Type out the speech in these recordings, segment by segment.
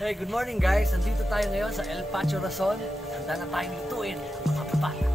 Hey, good morning guys. Nandito tayo ngayon sa El Pacho Rason. Handa na tayong lutuin ang mga papaya.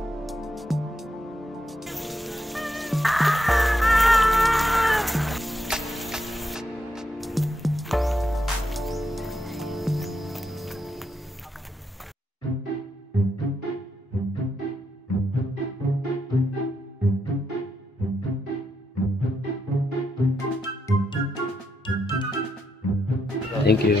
Thank you.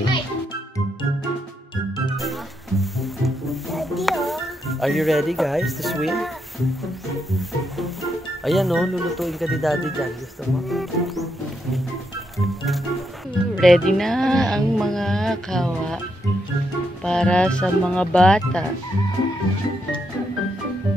Are you ready guys to swim? Ayan oh, lulutuin ka ni daddy dyan. Gusto mo? Ready na ang mga kawa para sa mga bata.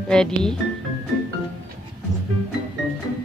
Ready?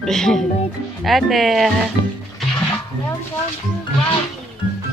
Ate! Welcome to Bali. Pasok na. Welcome to my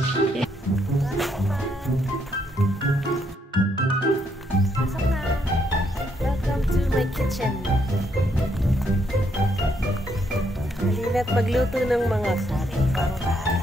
Halina't magluto ng mga sari pang bata.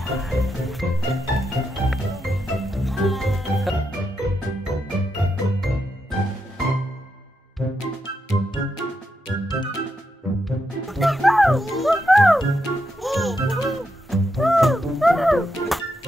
Ito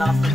Malakas na.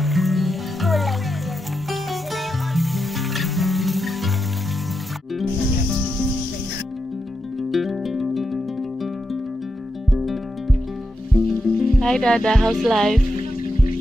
Hi Dada, how's life?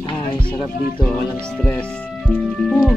Ay, sarap dito. Walang stress. Whew.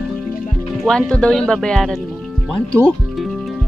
One to daw yung babayaran mo. One, two?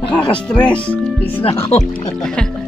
Nakaka-stress. Is na ako.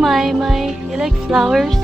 Mai Mai, you like flowers?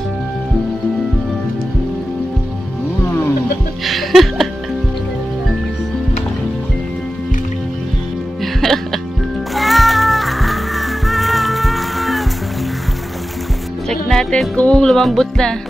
Mm. Check natin kung lumambot na.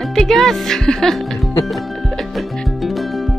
Ang tigas!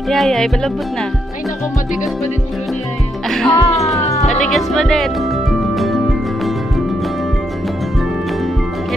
Yaya, ipalambot na. Ay nako, matigas pa din ulo niya eh. Matigas pa din.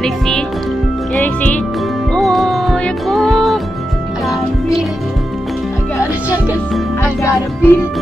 Can you see? Can I see? Oh, you cook! I gotta beat it. I gotta check it. I gotta beat it.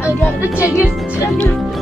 I gotta check it. Check it.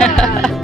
That?